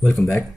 welcome back.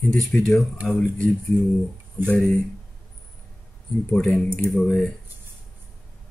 In this video i will give you a very important giveaway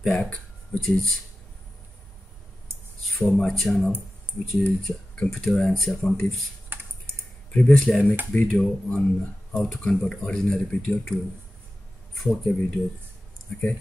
pack which is for my channel which is computer and cell phone tips. Previously i make video on how to convert ordinary video to 4k video okay?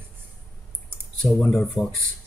So wonderfox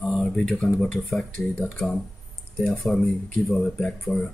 or video converter factory.com they offer me giveaway pack for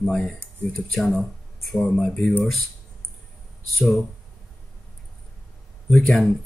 my youtube channel for my viewers. So we can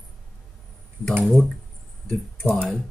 download the file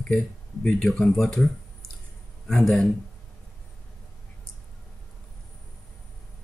okay video converter and then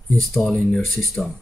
install in your system.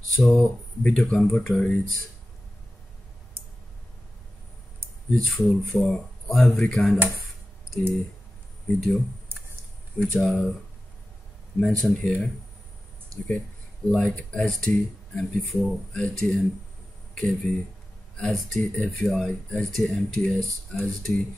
So video converter is useful for every kind of the video which are mentioned here okay like HD MP4 HD MKV HD AVI HD MTS HD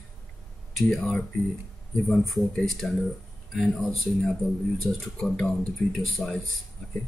TRP even 4K standard and also enable users to cut down the video size okay?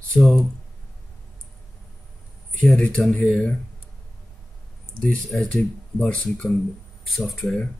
So here written here this HD version software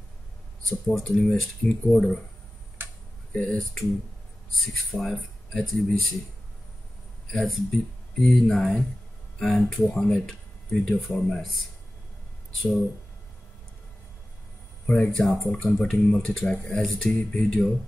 supports the newest encoder okay, S265 HEVC HBP9 and 200 video formats. So for example converting multi-track HD video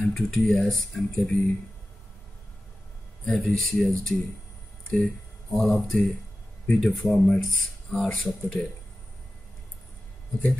M2TS MKV AVCHD the all of the video formats are supported. Okay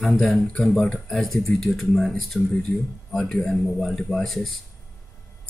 and then convert HD video to mainstream video audio and mobile devices.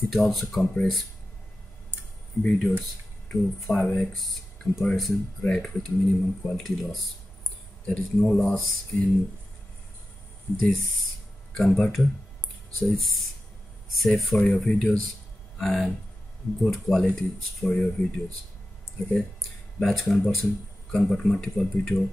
It also compresses videos to 5x comparison rate with minimum quality loss. There is no loss in this converter so it's safe for your videos and good quality for your videos. Okay? Batch conversion convert multiple video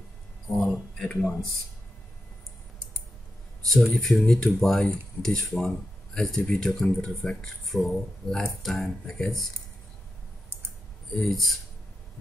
all at once so if you need to buy this one as the video converter factory pro lifetime package it's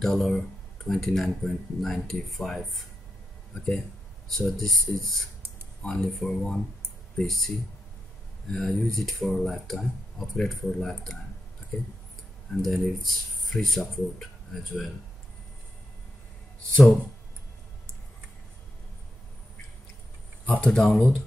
dollar 29.95 okay? So this is only for one pc uh, use it for lifetime upgrade for lifetime okay? And then it's free support as well. So after download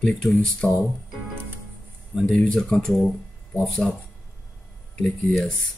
click to install. When the user control pops up click yes.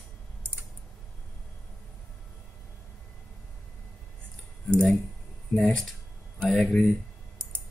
And then next I agree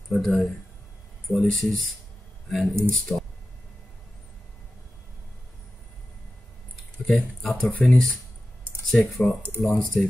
with the policies and install. Okay after finish check for launch the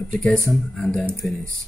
application and then finish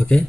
okay?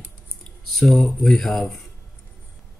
So we have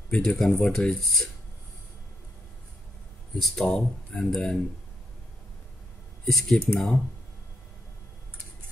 video converter is installed and then skip now.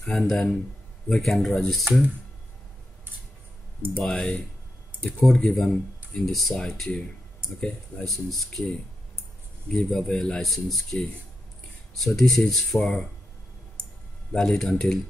And then we can register by the code given in the site here. Okay? License key. Give away license key. So this is for valid until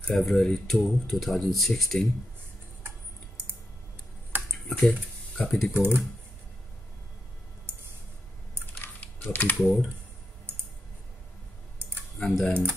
February 2 2016 okay copy the code. Copy code. And then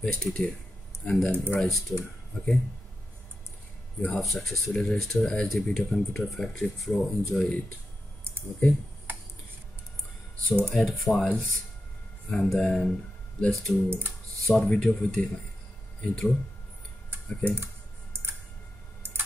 paste it here. And then register okay? You have successfully registered as the video converter factory pro enjoy it okay? So add files. And then let's do short video with the intro okay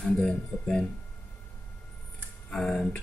and then open. And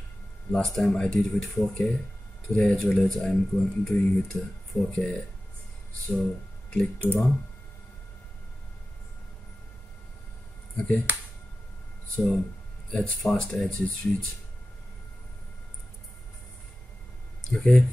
last time I did with 4k today as well as I'm going doing with 4k so click to run. Okay. So as fast as it reach okay.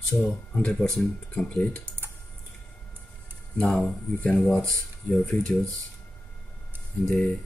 So 100% complete. Now you can watch your videos in the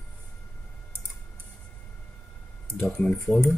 document folder.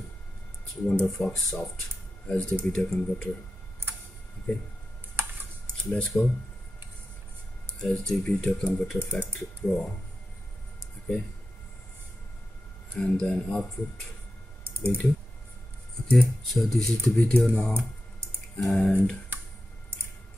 It's wonderfox soft as the video converter. Okay. So let's go. As the video converter factory pro okay. And then output video okay. So this is the video now. And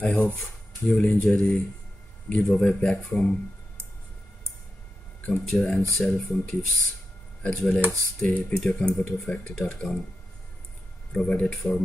I hope you will enjoy the giveaway back from computer and cell phone tips as well as the video converter factory.com provided for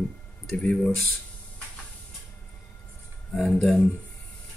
the viewers. And then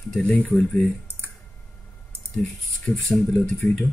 the link will be description below the video.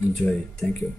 Enjoy it. Thank you